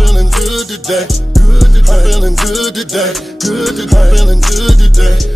feeling good today. Good today. I'm feeling good today. Good today. I'm feeling good today.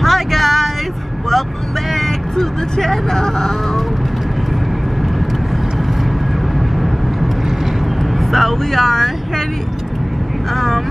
Hi guys, welcome back to the channel. So we are headed um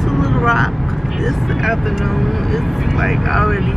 to Little Rock this afternoon. It's like already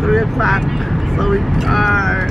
three o'clock, so we are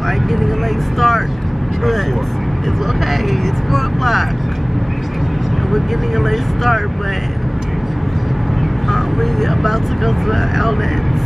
like getting a late start, it's okay. It's four o'clock, we're getting a late start, but um, we about to go to the outlets.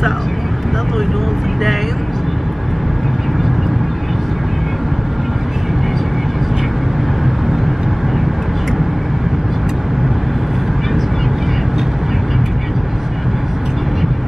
So that's what we're doing today.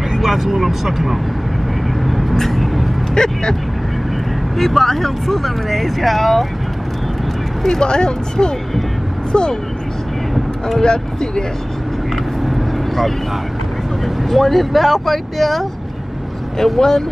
Why you watching what I'm sucking on? He bought him two lemonades, y'all. He bought him two. Two. I don't know if y'all can see that. Probably not. One in his mouth right there, and one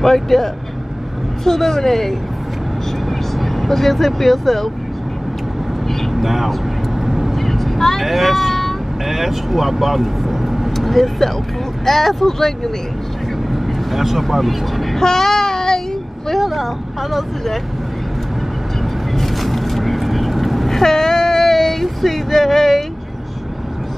right there. Two lemonades. Look at it for yourself. Now, ask, ask who I bought it for. Himself. Ask who's drinking it. Ask who I bought it for. Hi. Wait, hold on. Hold on, CJ. Hey, CJ.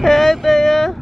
Hey there.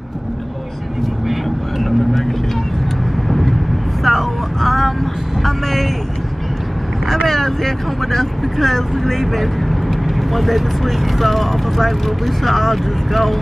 So, um, I made, I made Isaiah come with us because we're leaving one day this week. So I was like, well, we should all just go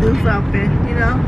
do something, you know?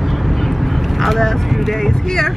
Our last few days here.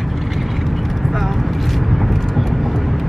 So,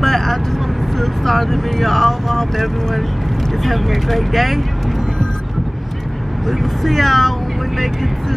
but I just wanted to start the video off. I hope everyone is having a great day. We will see y'all when we make it to,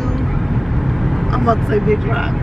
I'm about to say Big Rock.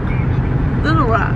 Little Rock.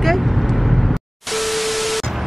Okay?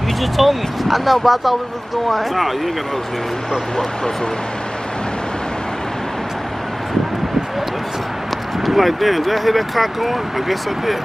You just told me. I know, but I thought we was going. Nah, you ain't got no understand. You about to walk across over. I'm like, damn, did I hear that car going? I guess I did.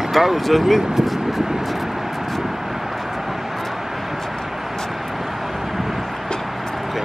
I thought it was just me.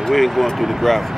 We ain't going through the gravel.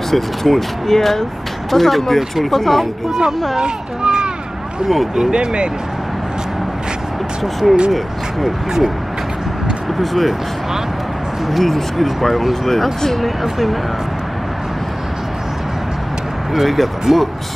It says it's 20. Yes. We What's ain't up, gonna be at 20. what's Come up, on, dude. what's up, man? Come on, dude. Ben made it. What's on his legs? Look, keep going. Look at his legs. Huh? Look at huge mosquitoes bite on his I've legs. seen it, I've seen it. Yeah, he got the mumps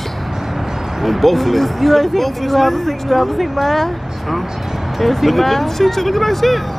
on both legs. You Look ain't at seen, both you his haven't legs, seen, you haven't dude. seen mine? Huh? You ain't seen Look at, mine? look, see, see, look at that legs.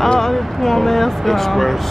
Oh, I just put my mask on. Express.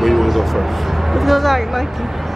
Where you want to go first? Let's go like Nike.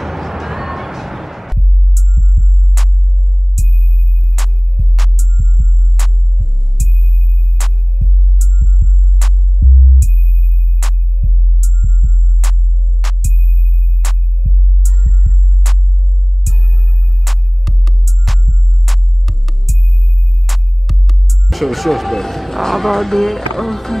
Show shorts, baby. Oh, I did. Okay.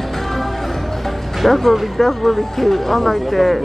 That's really, that's really cute. I like that.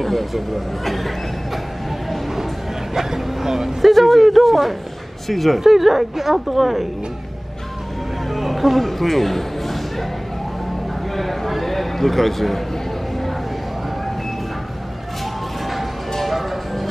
CJ, what are you doing? CJ, CJ, get out the way. Come here. play on me. Look like that.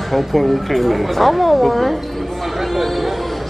Whole point we came in. I want one.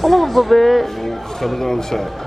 I want a bed. Just cut it on the side.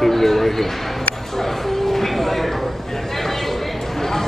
We right here.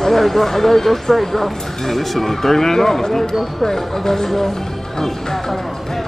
I gotta go. I gotta go straight, bro. Damn, this shit on $39. I gotta go straight. I gotta go. Oh.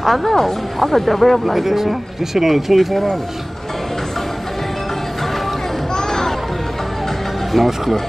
I know. I got the red light there. shit. This shit only twenty-four dollars. Now it's clear.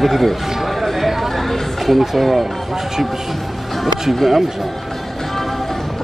Look at this. Twenty-four dollars. That's the cheapest. That's cheaper than Amazon.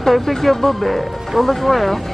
Okay, pick your book bag. Go look around.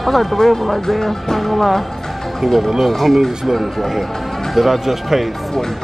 I like the red one like there. I ain't gonna lie. Look at the little. How many is this little ones right here? That I just paid forty.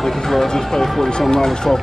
Forty-two dollars. Look I just paid forty something dollars for.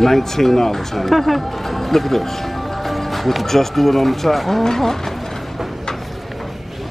Nineteen dollars, honey. Look at this. With the just do it on the top. Uh-huh.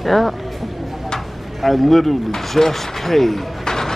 Yeah. I literally just paid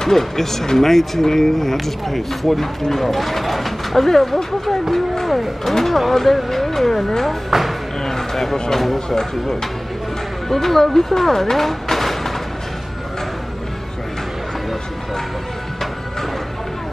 Look, it said 19.99. I just paid $43. I said, what the fuck do you want? Oh, they're in here now. That's what I want this side too. Look. What the love you saw now?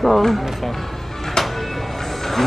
So, You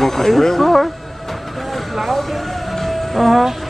want this one? sure? Uh huh.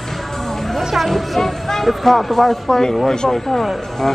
It's called the rice plate. Yeah, the rice plate. Huh?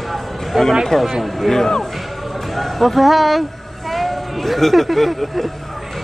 I got the cards on. Yeah. What's the hey?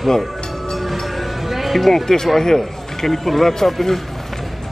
Look. He want this right here. Can you put a laptop in here?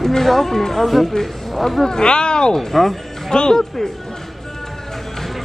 You need to open it. I Unzip it. Unzip it. Ow! Huh? Unzip it.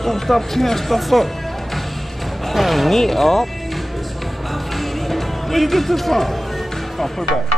Don't stop tearing stuff up. Turn me up. Where you get this from? Oh, put it back.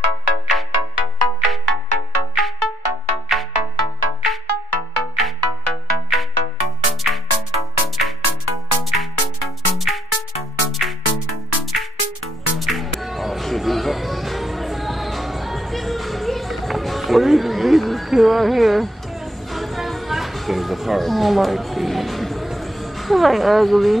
Ugly.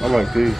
I like these.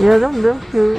Yeah, them, them cute.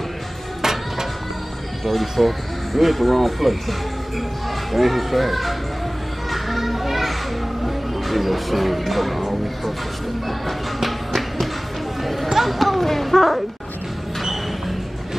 34. We're at the wrong place. That ain't his bag. You know, son, all these purple stuff.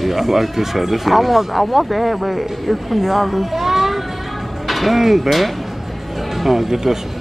Yeah, I like this hat. This I one. want, I want that, but it's twenty dollars. That ain't bad. Huh, get this one.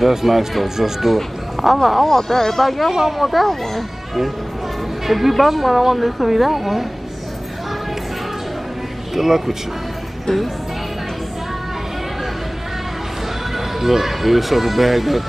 That's nice though. Just do it. I want, I want that. If I get one, I want that one. Yeah. If you buy one, I want this to be that one. Good luck with you. Look, here's a bag that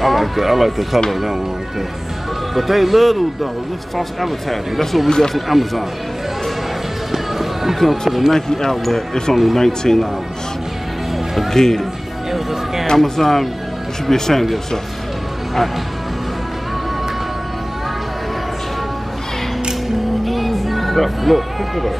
I like that. I like the color of that one right there. But they little though. This false advertising. That's what we got from Amazon. You come to the Nike outlet, it's only $19. Again. Amazon, you should be ashamed of yourself. Look, look, pick it up.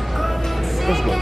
Let's go.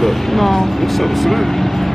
Look. No. What's up, son?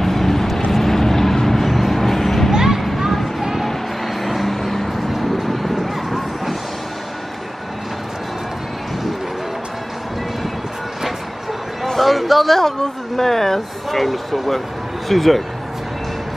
Don't, don't let him lose his mask. Famous for what? CJ.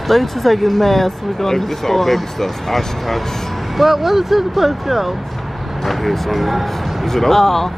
Let me just take his mask. We're going to the This all baby stuff. Oshkosh. Where, where does this place go? Right here, sunrise. Is it open? Oh.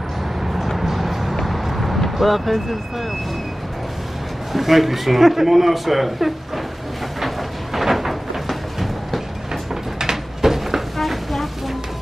Well, I can't see the sample. Thank you, son. Come on outside.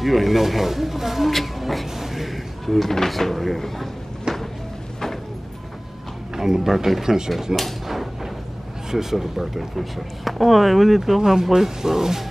You ain't no help. Look at this right here. I'm the birthday princess. No. She said the birthday princess. Alright, we need to go find boys school. Yeah,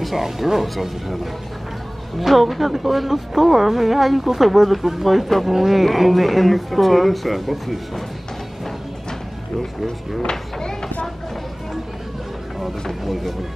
it's all girls over here now. So we got to go in the store. I mean, how you gonna say we're the good boy when we ain't in the, in the Put two store? on this side, both of these sides. Girls, girls, girls. Oh, there's a boys over there.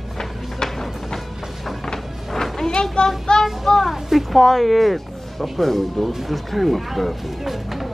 And they go first one. Be quiet. Stop playing with me, dude. You just came up the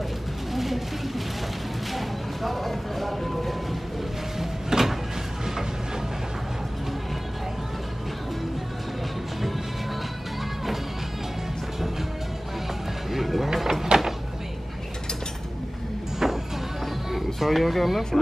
That's all y'all got left? Okay,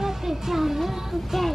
okay, Johnny, okay.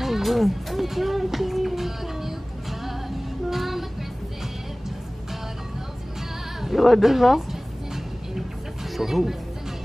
I'm joking. You like this now? For who?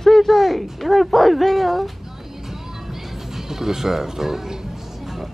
CJ, it ain't funny there. Look at this ass, though.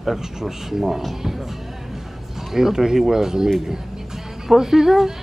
Extra small. Anything he wears a medium. For CJ?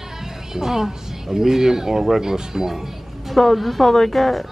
Oh, A medium or a regular small. so this all they got?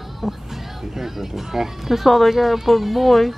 This, huh? This all they got for the boys?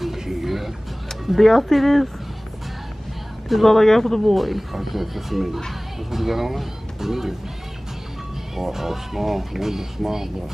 Yeah. Do y'all see this? This all I got for the boys. This, just a medium. That's what you got on there? A medium. Or, or small, maybe small, but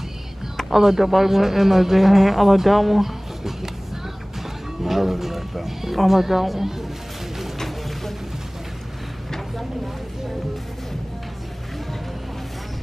I like that white one and like the hand. I like that one. No, I really like that one. I like that one.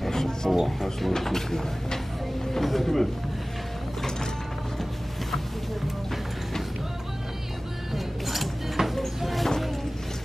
That's a four. That's a little too small. Come here.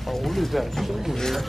Oh, what is that? Over here.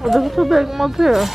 Oh, this is a bag in my chair.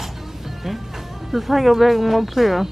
Just hang a bag in my chair. Oh,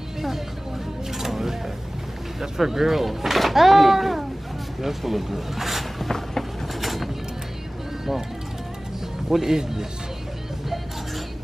okay. That's for girls. Oh. That's for little girl. Mom, what is this?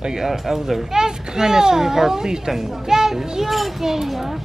Like, I, I was a That's kind of sweetheart. you. Please tell me what That's this is. you, Dana.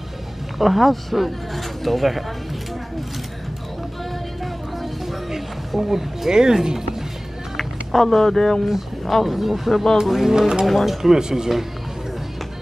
A house suit. It's over here. Who would wear these? I love that one. I was gonna say about you ain't gonna like. Come here, CJ.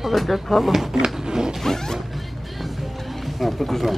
I like that color. Now put this on.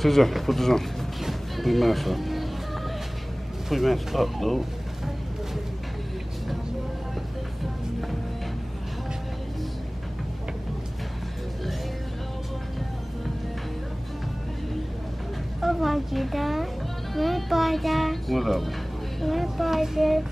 CJ, put this on. Put your mask up. Put your mask up, dude. I want you that. Let me buy that. Whatever. Let me buy this.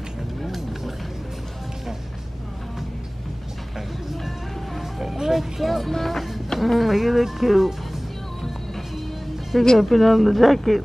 Look cute, Mom. Mm, you look cute. You can put on the jacket.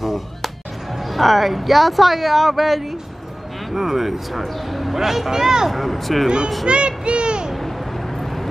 Huh? Alright, y'all tired already? Hmm? No, it ain't tight. We're not Me tired. too. Kind of chin up shit. Fifty.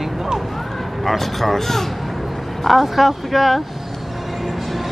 You go. Oshkosh. Oscar guys.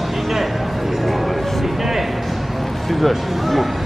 CJ. CJ. CJ, come on.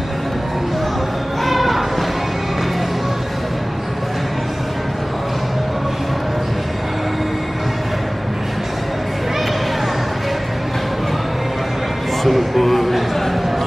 Cinnabon.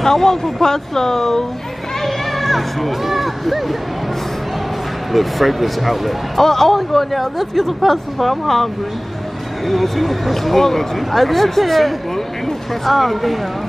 I want some pesto. Look, fragrance outlet. I, I want to go in there. Let's get some pesto. I'm hungry. Ain't no see Well, I did see. Ain't no press Oh, damn.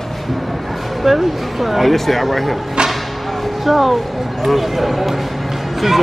Where is the Oh, sun? yes, they are right here. So, CJ,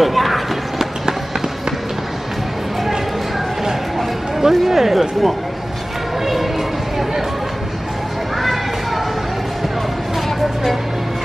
what is it? Come on.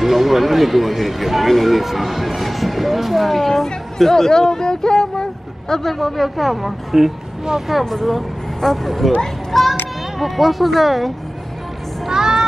You know what? Let me go ahead and get them. Ain't no need for you to do. Yo, yo, want me on camera? I think want me on camera. Hmm? You on camera, dude. Okay. Look, Wh- What's her name?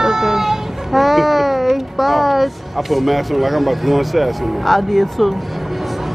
Okay. Hey, bye. I put a mask on like I'm about to go inside somewhere. I did too.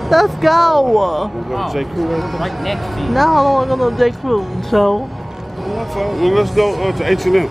Let's go. We'll go to J. Crew right next to you. Now I don't want to go to J. Crew. So, Well, let's go uh, to H&M.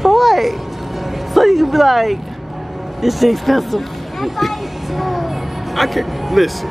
for what? So you can be like, this shit expensive. I can't, listen,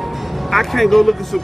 I can't go look at some,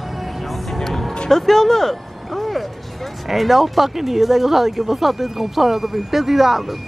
Let's go look. Go ahead. Ain't no fucking deal. They gonna try to give us something that's gonna turn out to be fifty dollars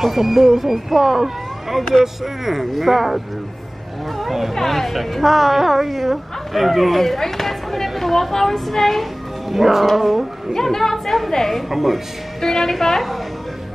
for some boots, some clothes, I'm just saying, man. charges. Four point one second. Hi, how are you? How you doing? Are you guys coming in for the wallflowers today? No. Yeah, they're on sale today. How much? Three ninety five.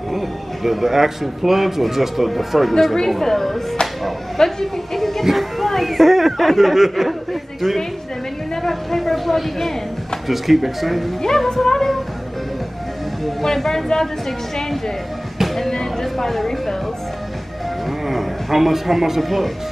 Mm. The, the actual plugs or just the, the fragrance? The that go on? refills. Oh. But you can, if you get those plugs, all you have to do is exchange them, and you never have to pay for a plug again. Just keep exchanging? Yeah, that's what I do. When it burns out, just exchange it, and then just buy the refills. Ah, how much, how much the plugs?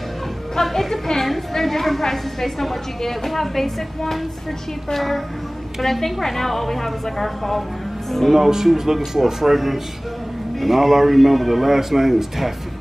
Um, it depends. There are different prices based on what you get. We have basic ones for cheaper, but I think right now all we have is like our fall ones. You know, she was looking for a fragrance, and all I remember the last name is Taffy.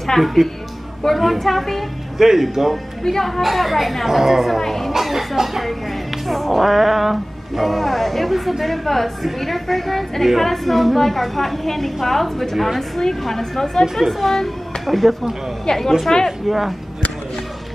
Taffy. Boardwalk Taffy? There you go. We don't have that right now. That's just my oh. annual sale fragrance. Wow. Yeah, it was a bit of a sweeter fragrance, and it kind of smelled mm-hmm. like our cotton candy clouds, which Yeah. honestly kind of smells like this this? one. Like this one? Yeah, you want to try this? it? Yeah.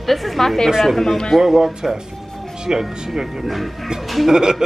This is my Yeah, favorite at the what it is. moment. Boardwalk Taffy. She got, she got good money.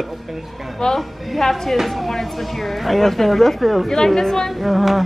Open this guy. Well, you have to. This one it's with your. I guess man, this feels You like this one? Uh-huh.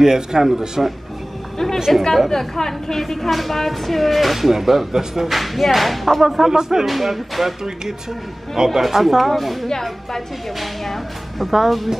yeah, it's kind of the same. Mhm, It's smell got better. the cotton candy kind of vibe to That it. smell better. That's still. Yeah. How much, how But much it's still are these? buy, buy three, get two. Oh, buy two or thought- get one. Yeah, buy two get one. Yeah. A thousand.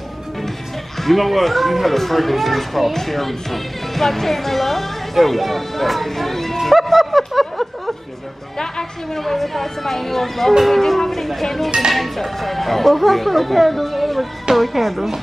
You know what? You had a fragrance that was called Cherry something. Black cherry merlot. There we go. There. That actually went away with us in my annual as well, but we do have it in candles and hand soaps right now. Well, come yeah, for the okay. candles. I'm gonna smell the candles.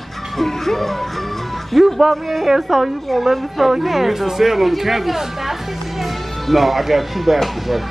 You brought me in here, so you gonna let me smell the You missed the candles. sale on the Did you like candles. a basket today? No, I got two baskets right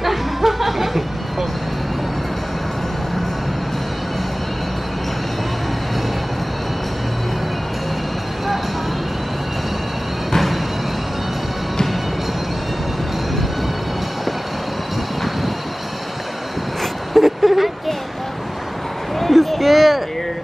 there. You scared?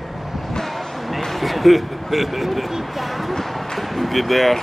Get there.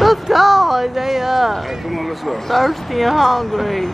Let's go. They up. Hey, come on, let's go. Thirsty and hungry.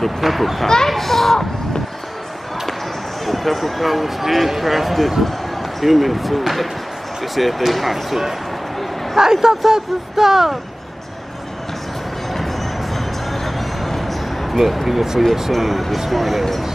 The pepper palace. The pepper palace handcrafted human food. They said they hot too. Hey, stop touching stuff. Look, here go for your son, the smart ass.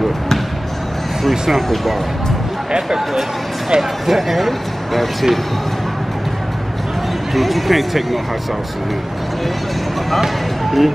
Look. Free sample bar. Pepper That's it. Dude, you can't take no hot sauce in here. Hmm?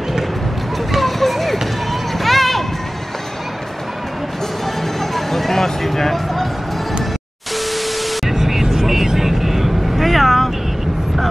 Come on, Steve Jack. Hey y'all. So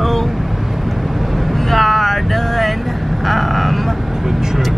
we are done. Um Good trip.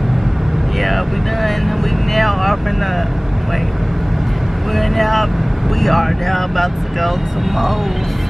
yeah, we done. We now up in the wait. We're now we are now about to go to Moe's.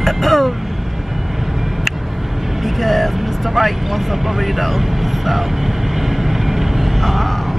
because Mr. Wright wants a burrito. So um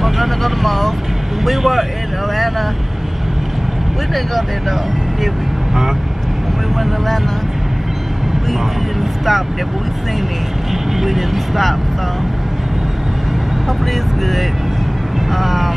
we're gonna go to Moe's. We were in Atlanta. We didn't go there though, did we? Huh? when we went to Atlanta, we Oh. didn't stop there, but we seen it. We didn't stop, so hopefully it's good. Um,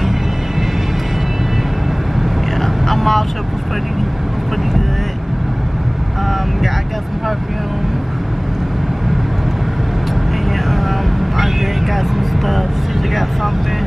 yeah, our mall trip was pretty, pretty good. Um, yeah, I got some perfume, and um, I did got some stuff. She got something.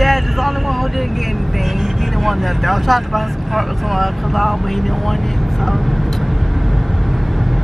Is the only one who didn't get anything. He didn't want nothing. I tried to buy some part some uh, cologne, but he didn't want it. So,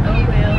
oh well.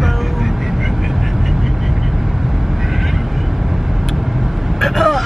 So,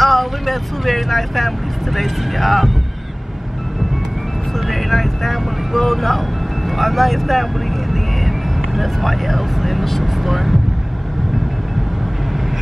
oh, we met two very nice families today, so y'all. Two very nice family. Well, no, a nice family in the end. That's my else in the shoe store.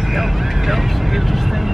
That was, that was interesting.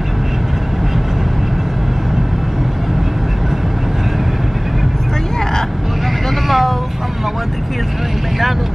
So yeah, we're gonna go to Moe's. I don't know what the kids are eating. McDonald's.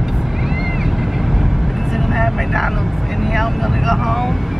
The kids are gonna have McDonald's. And then I'm gonna go home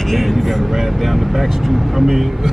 and Yeah, you gotta ride down the back street. I mean,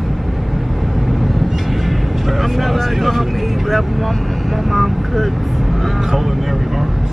I'm not gonna go home and eat whatever my, my mom cooks. Um, Culinary arts.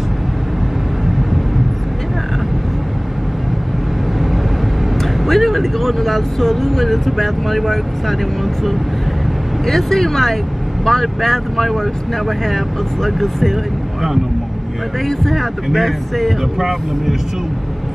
yeah. We didn't really go in a lot of stores. We went into Bath and Body Works. I didn't want to. It seemed like Body, Bath and Body Works never have a, a good sale anymore. Not no more. Yeah. But they used to have the and best then the problem is too,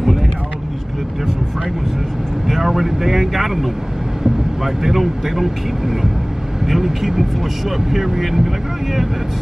when they have all these good different fragrances, they already they ain't got them no more. Like they don't they don't keep them no more. They only keep them for a short period and be like, oh yeah, that's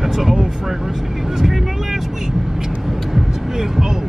that's an old fragrance. It just came out last week. It's been old.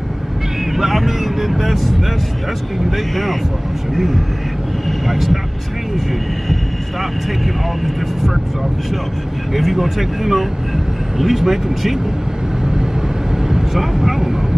But I mean, that- that's that's that's getting they downfall. I mean, like stop changing, stop taking all these different fragrances off the shelf. If you gonna take, you know, at least make them cheaper. So I, I don't know.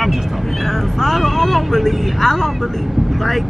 I don't know. I'm just talking. Yeah, so I don't, I don't really, I don't really like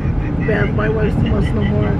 Bath Body Works too much no more.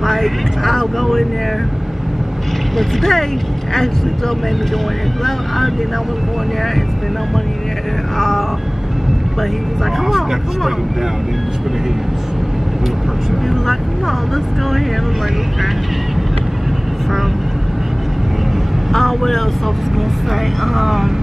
Like, I'll go in there. But today, actually, Joe made me go in there. I, I did not want to go in there and spend no money there at all. But he was like, come oh, on, come on. down. They just spray their hands with a He was like, come on, let's go in. I was like, okay. So, uh, what else I was going to say? Um,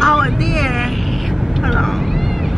oh, and then, hold on.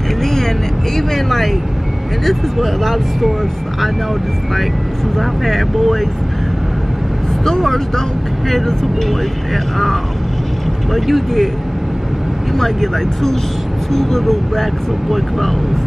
And then, even like, and this is what a lot of stores I noticed, like, since I've had boys, stores don't cater to boys at all. But you get you might get like two two little racks of boy clothes.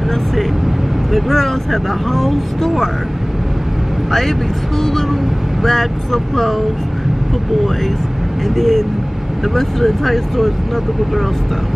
And that's it. The girls had the whole store. Like it'd be two little racks of clothes for boys and then the rest of the entire store is nothing but girl stuff.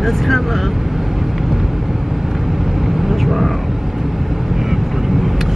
That's kinda what's wrong. Yeah, pretty much.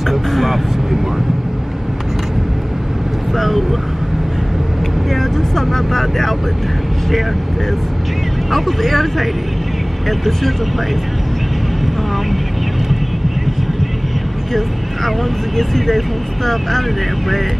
Flip flops, flea market. So, yeah, just something I thought that I would share this. I was irritated at the sugar place. Um, because I wanted to get CJ some stuff out of there, but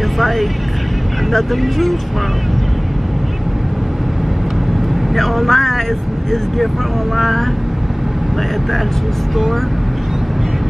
it's like nothing to choose from. Now online is, is different online, but at the actual store,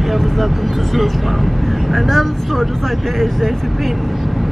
there was nothing to choose from. Another store just like that is JCPenney.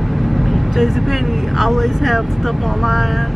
JCPenney always have stuff online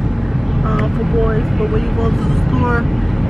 uh, for boys, but when you go to the store,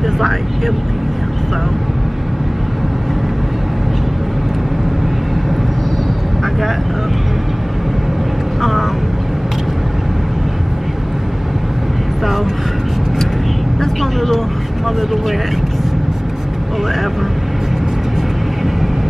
it's like empty. So I got uh, um so that's my little my little rants or whatever.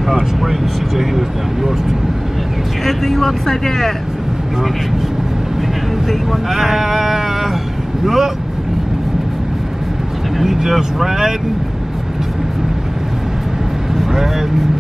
Uh, spray CJ hands down. Yours too. Anything you want to say, Dad? Huh? Anything you want to say? Ah, look. We just riding. Riding.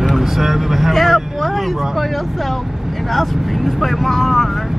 Down the side of the highway. Yeah, boy, Little you Rock. spray yourself, and I'll spray, you spray my arm.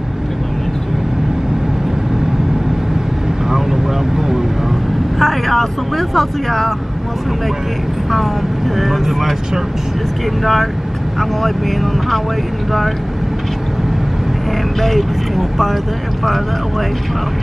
I don't know where I'm going, y'all. Hi, y'all. So we'll talk to y'all once we make it home because Life Church. it's getting dark. I'm always being on the highway in the dark, and baby's going further and further away from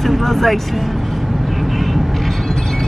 civilization.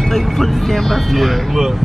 You put this damn bus Yeah, look.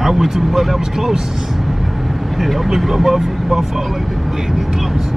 I went to the one that was closest. Yeah, I'm looking at my, my phone like, we ain't close.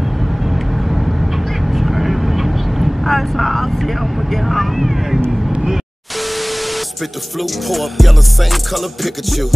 Alright, so I'll see you when we get home. Spit the flute, pour up yellow, same color Pikachu.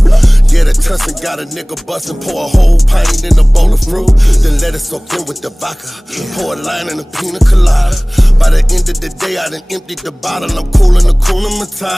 Yeah, the Tussin got a nigga bustin', pour a whole pint in a bowl of fruit. Then let it soak in with the vodka. Pour a line in a pina colada. By the end of the day, I done emptied the bottle. I'm coolin' the Kuna Matata.